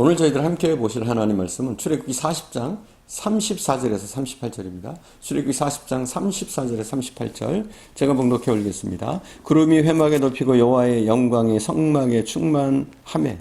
오늘 저희들 함께 보실 하나님 말씀은 출애굽기 40장 34절에서 38절입니다. 출애굽기 40장 34절에서 38절 제가 봉독해 올리겠습니다. 구름이 회막에 덮이고 여호와의 영광이 성막에 충만함에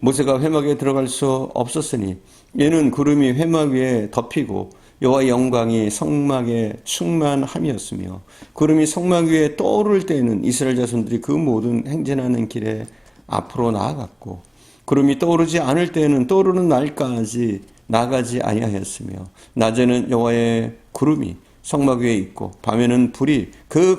모세가 회막에 들어갈 수 없었으니 이는 구름이 회막 위에 덮이고 여호와의 영광이 성막에 충만함이었으며 구름이 성막 위에 떠오를 때에는 이스라엘 자손들이 그 모든 행진하는 길에 앞으로 나아갔고 구름이 떠오르지 않을 때에는 떠오르는 날까지 나가지 아니하였으며 낮에는 여호와의 구름이 성막 위에 있고 밤에는 불이 그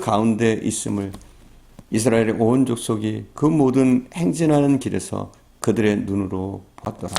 가운데 있음을 이스라엘의 온 족속이 그 모든 행진하는 길에서 그들의 눈으로 봤더라.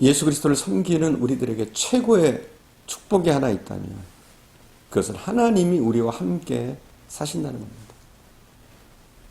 예수 그리스도를 섬기는 우리들에게 최고의 축복이 하나 있다면 그것은 하나님이 우리와 함께 사신다는 겁니다.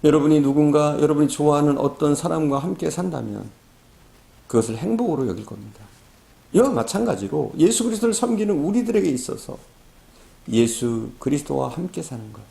여러분이 누군가 여러분이 좋아하는 어떤 사람과 함께 산다면 그것을 행복으로 여길 겁니다. 이와 마찬가지로 예수 그리스도를 섬기는 우리들에게 있어서 예수 그리스도와 함께 사는 것.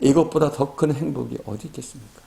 이것보다 더 큰 행복이 어디 있겠습니까?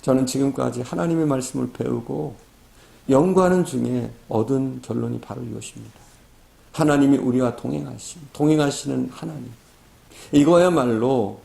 저는 지금까지 하나님의 말씀을 배우고 연구하는 중에 얻은 결론이 바로 이것입니다. 하나님이 우리와 동행하심, 동행하시는 하나님. 이거야말로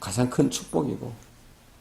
가장 큰 축복이고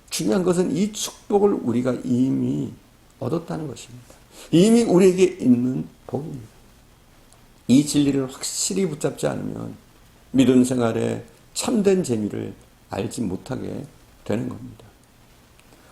중요한 것은 이 축복을 우리가 이미 얻었다는 것입니다. 이미 우리에게 있는 복입니다. 이 진리를 확실히 붙잡지 않으면 믿음 생활에 참된 재미를 알지 못하게 되는 겁니다.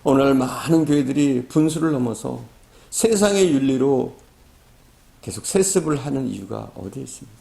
오늘 많은 교회들이 분수를 넘어서 세상의 윤리로 계속 세습을 하는 이유가 어디에 있습니까?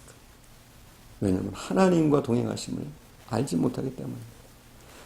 왜냐하면 하나님과 동행하심을 알지 못하기 때문입니다.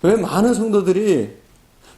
왜 많은 성도들이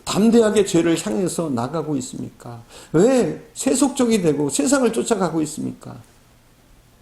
담대하게 죄를 향해서 나가고 있습니까? 왜 세속적이 되고 세상을 쫓아가고 있습니까?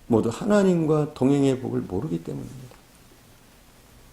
모두 하나님과 동행의 복을 모르기 때문입니다.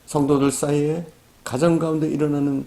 성도들 사이에 가정 가운데 일어나는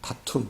다툼,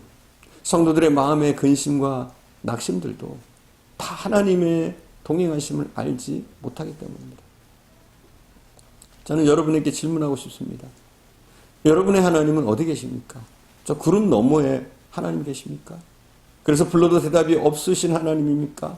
성도들의 마음의 근심과 낙심들도 다 하나님의 동행하심을 알지 못하기 때문입니다. 저는 여러분에게 질문하고 싶습니다. 여러분의 하나님은 어디 계십니까? 저 구름 너머에 하나님 계십니까? 그래서 불러도 대답이 없으신 하나님입니까?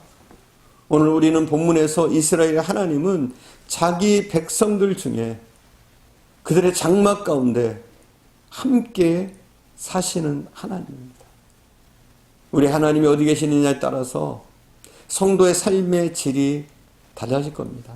오늘 우리는 본문에서 이스라엘의 하나님은 자기 백성들 중에 그들의 장막 가운데 함께 사시는 하나님입니다. 우리 하나님이 어디 계시느냐에 따라서 성도의 삶의 질이 달라질 겁니다.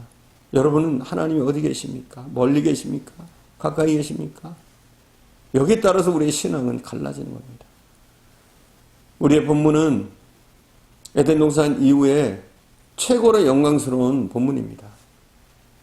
여러분은 하나님이 어디 계십니까? 멀리 계십니까? 가까이 계십니까? 여기에 따라서 우리의 신앙은 갈라지는 겁니다. 우리의 본문은 에덴 동산 이후에 최고로 영광스러운 본문입니다.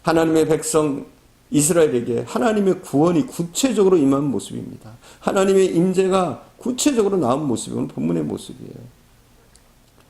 하나님의 백성 이스라엘에게 하나님의 구원이 구체적으로 임한 모습입니다. 하나님의 임재가 구체적으로 나온 모습이 본문의 모습이에요.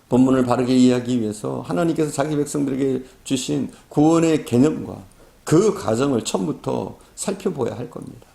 본문을 바르게 이해하기 위해서 하나님께서 자기 백성들에게 주신 구원의 개념과 그 과정을 처음부터 살펴보아야 할 겁니다.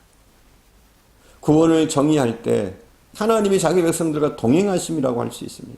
구원을 정의할 때 하나님이 자기 백성들과 동행하심이라고 할 수 있습니다.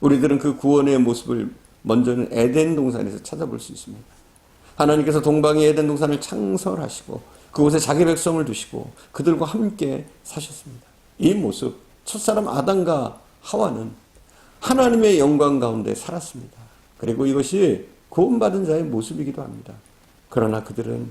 우리들은 그 구원의 모습을 먼저는 에덴 동산에서 찾아볼 수 있습니다. 하나님께서 동방의 에덴 동산을 창설하시고 그곳에 자기 백성을 두시고 그들과 함께 사셨습니다. 이 모습, 첫사람 아담과 하와는 하나님의 영광 가운데 살았습니다. 그리고 이것이 구원받은 자의 모습이기도 합니다. 그러나 그들은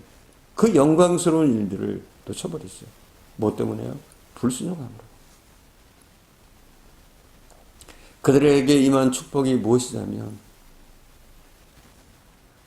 그 영광스러운 일들을 놓쳐버리죠. 뭐 때문에요? 불순종함으로. 그들에게 임한 축복이 무엇이냐면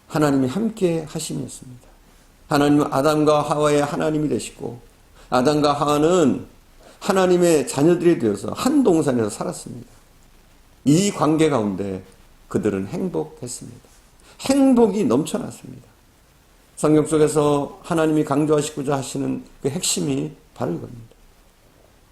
하나님이 함께 하심이었습니다. 하나님은 아담과 하와의 하나님이 되시고 아담과 하와는 하나님의 자녀들이 되어서 한 동산에서 살았습니다. 이 관계 가운데 그들은 행복했습니다. 행복이 넘쳐났습니다. 성경 속에서 하나님이 강조하시고자 하시는 그 핵심이 바로 이겁니다.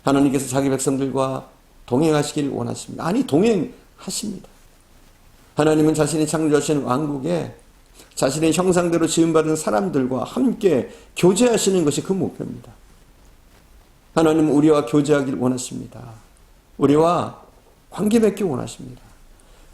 하나님께서 자기 백성들과 동행하시길 원하십니다. 아니, 동행하십니다. 하나님은 자신이 창조하신 왕국에 자신의 형상대로 지음받은 사람들과 함께 교제하시는 것이 그 목표입니다. 하나님은 우리와 교제하길 원하십니다. 우리와 관계 맺기 원하십니다.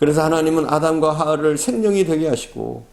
그래서 하나님은 아담과 하와를 생명이 되게 하시고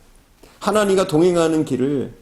하나님과 동행하는 길을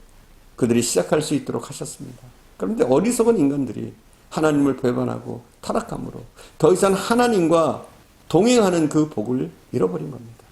그들이 시작할 수 있도록 하셨습니다. 그런데 어리석은 인간들이 하나님을 배반하고 타락함으로 더 이상 하나님과 동행하는 그 복을 잃어버린 겁니다.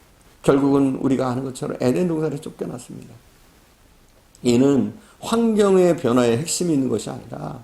결국은 우리가 아는 것처럼 에덴 동산에 쫓겨났습니다. 이는 환경의 변화에 핵심이 있는 것이 아니라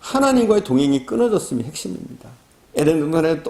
하나님과의 동행이 끊어졌음이 핵심입니다. 에덴 동산에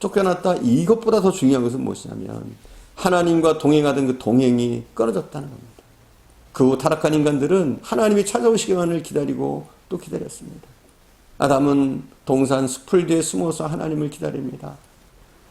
쫓겨났다 이것보다 더 중요한 것은 무엇이냐면 하나님과 동행하던 그 동행이 끊어졌다는 겁니다. 그 후 타락한 인간들은 하나님이 찾아오시기만을 기다리고 또 기다렸습니다. 아담은 동산 숲을 뒤에 숨어서 하나님을 기다립니다.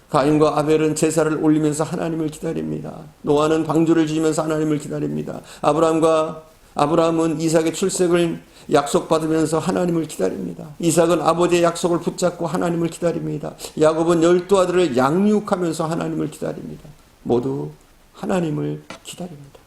가인과 아벨은 제사를 올리면서 하나님을 기다립니다. 노아는 방주를 지으면서 하나님을 기다립니다. 아브라함과 아브라함은 이삭의 출생을 약속받으면서 하나님을 기다립니다. 이삭은 아버지의 약속을 붙잡고 하나님을 기다립니다. 야곱은 열두 아들을 양육하면서 하나님을 기다립니다. 모두 하나님을 기다립니다.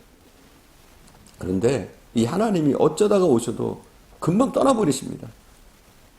그런데 이 하나님이 어쩌다가 오셔도 금방 떠나버리십니다.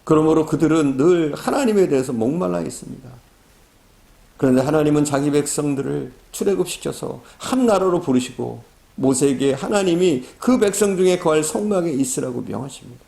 그러므로 그들은 늘 하나님에 대해서 목말라 있습니다. 그런데 하나님은 자기 백성들을 출애굽시켜서 한 나라로 부르시고 모세에게 하나님이 그 백성 중에 거할 성막에 있으라고 명하십니다.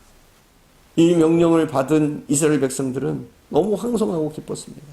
이 명령을 받은 이스라엘 백성들은 너무 황송하고 기뻤습니다.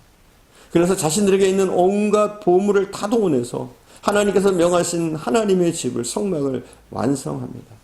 그래서 자신들에게 있는 온갖 보물을 다 동원해서 하나님께서 명하신 하나님의 집을 성막을 완성합니다.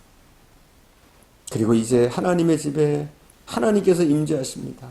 그리고 이제 하나님의 집에 하나님께서 임재하십니다.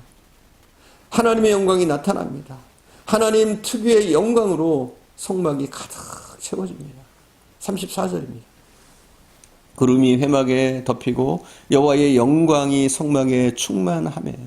하나님의 영광이 나타납니다. 하나님 특유의 영광으로 성막이 가득 채워집니다. 34절입니다. 구름이 회막에 덮이고 여호와의 영광이 성막에 충만하매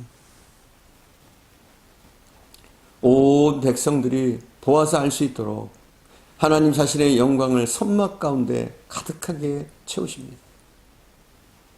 온 백성들이 보아서 알 수 있도록 하나님 자신의 영광을 선막 가운데 가득하게 채우십니다.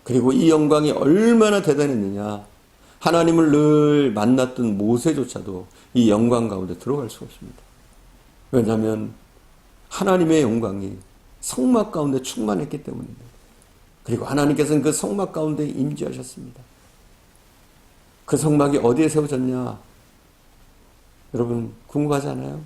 그리고 이 영광이 얼마나 대단했느냐. 하나님을 늘 만났던 모세조차도 이 영광 가운데 들어갈 수 없습니다. 왜냐하면 하나님의 영광이 성막 가운데 충만했기 때문입니다. 그리고 하나님께서는 그 성막 가운데 임재하셨습니다. 그 성막이 어디에 세워졌냐? 여러분 궁금하지 않아요?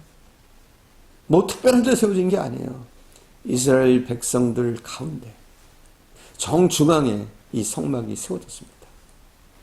뭐 특별한 데 세워진 게 아니에요. 이스라엘 백성들 가운데 정중앙에 이 성막이 세워졌습니다.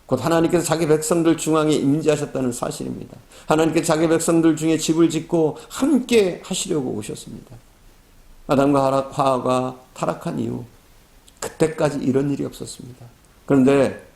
곧 하나님께서 자기 백성들 중앙에 임재하셨다는 사실입니다. 하나님께 자기 백성들 중에 집을 짓고 함께 하시려고 오셨습니다. 아담과 하와가 타락한 이후 그때까지 이런 일이 없었습니다. 그런데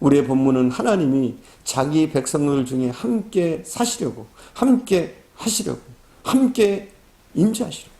우리의 본문은 하나님이 자기 백성들 중에 함께 사시려고 함께 하시려고 함께 임재하시려고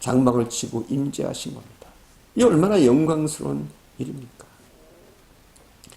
장막을 치고 임재하신 겁니다. 이 얼마나 영광스러운 일입니까?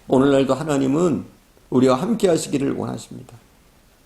오늘날도 하나님은 우리와 함께 하시기를 원하십니다.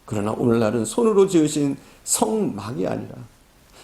그러나 오늘날은 손으로 지으신 성막이 아니라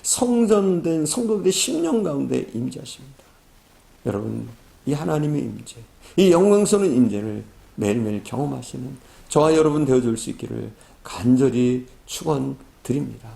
성전된 성도들의 심령 가운데 임재하십니다. 여러분, 이 하나님의 임재, 이 영광스러운 임재를 매일매일 경험하시는 저와 여러분 되어줄 수 있기를 간절히 축원드립니다.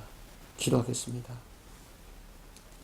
기도하겠습니다.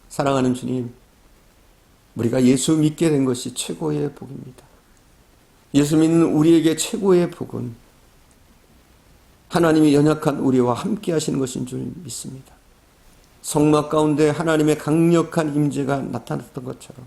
사랑하는 주님, 우리가 예수 믿게 된 것이 최고의 복입니다. 예수 믿는 우리에게 최고의 복은 하나님이 연약한 우리와 함께 하시는 것인 줄 믿습니다. 성막 가운데 하나님의 강력한 임재가 나타났던 것처럼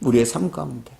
우리의 삶 가운데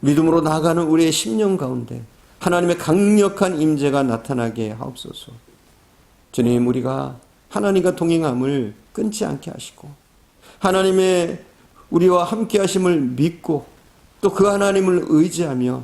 믿음으로 나아가는 우리의 심령 가운데 하나님의 강력한 임재가 나타나게 하옵소서. 주님 우리가 하나님과 동행함을 끊지 않게 하시고 하나님의 우리와 함께 하심을 믿고 또 그 하나님을 의지하며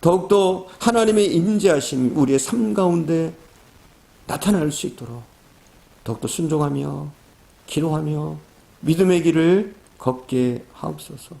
더욱더 하나님의 임재하심 우리의 삶 가운데 나타날 수 있도록 더욱더 순종하며 기도하며 믿음의 길을 걷게 하옵소서.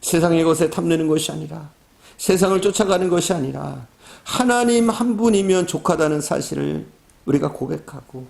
세상의 것에 탐내는 것이 아니라 세상을 쫓아가는 것이 아니라 하나님 한 분이면 족하다는 사실을 우리가 고백하고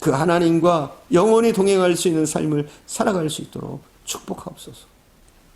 그 하나님과 영원히 동행할 수 있는 삶을 살아갈 수 있도록 축복하옵소서.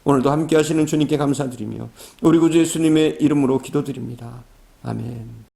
오늘도 함께 하시는 주님께 감사드리며 우리 구주 예수님의 이름으로 기도드립니다. 아멘.